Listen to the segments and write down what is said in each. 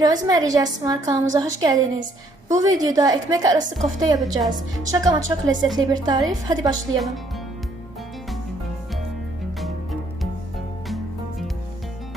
Rosemary Jasmine kanalımıza hoş geldiniz. Bu videoda ekmek arası kofte yapacağız. Şak ama çok lezzetli bir tarif. Hadi başlayalım.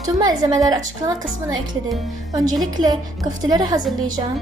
Tüm malzemeleri açıklama kısmına ekledim. Öncelikle köfteleri hazırlayacağım.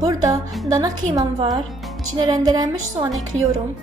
Burada dana kıymam var. İçine rendelenmiş soğan ekliyorum.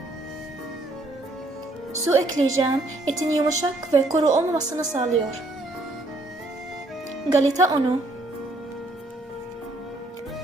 Su ekleyeceğim. Etin yumuşak ve kuru olmamasını sağlıyor. Galeta unu,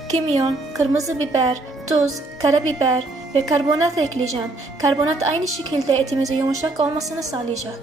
kimyon, kırmızı biber, tuz, karabiber ve karbonat ekleyeceğim. Karbonat aynı şekilde etimizi yumuşak olmasını sağlayacak.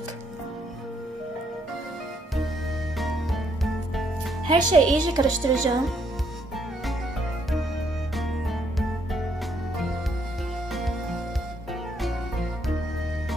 Her şeyi iyice karıştıracağım.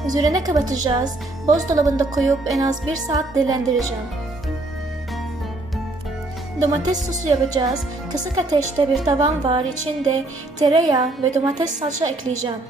Üzerine kapatacağız. Buzdolabında koyup en az bir saat dinlendireceğim. Domates sosu yapacağız. Kısık ateşte bir tavan var. İçinde tereyağı ve domates salça ekleyeceğim.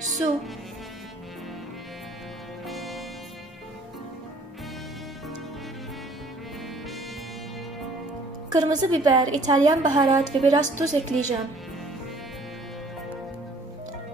Su. Kırmızı biber, İtalyan baharat ve biraz tuz ekleyeceğim.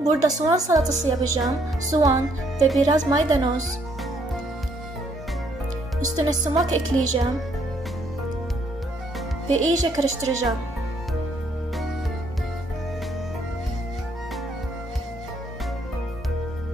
Burada soğan salatası yapacağım. Soğan ve biraz maydanoz. Üstüne sumak ekleyeceğim. Ve iyice karıştıracağım.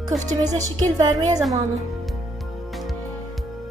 Köftemize şekil vermeye zamanı.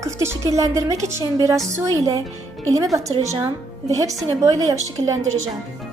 Köfte şekillendirmek için biraz su ile elimi batıracağım ve hepsini böyle şekillendireceğim.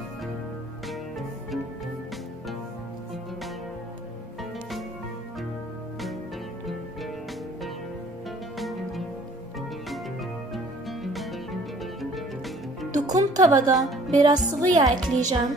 Dokun tavada biraz sıvı yağ ekleyeceğim.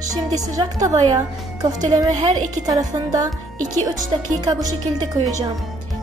Şimdi sıcak tavaya köftelerimi her iki tarafında 2-3 dakika bu şekilde koyacağım.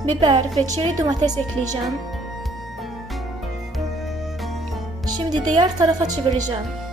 Biber ve çeri domates ekleyeceğim. Şimdi diğer tarafa çevireceğim.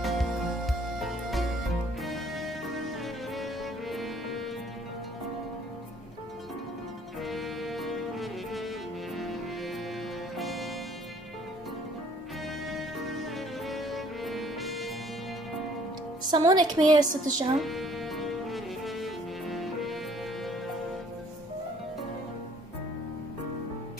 Somon ekmeği ısıtacağım.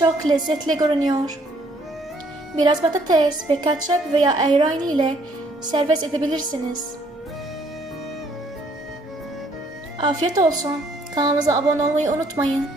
Çok lezzetli görünüyor. Biraz patates ve ketçap veya ayran ile servis edebilirsiniz. Afiyet olsun. Kanalımıza abone olmayı unutmayın.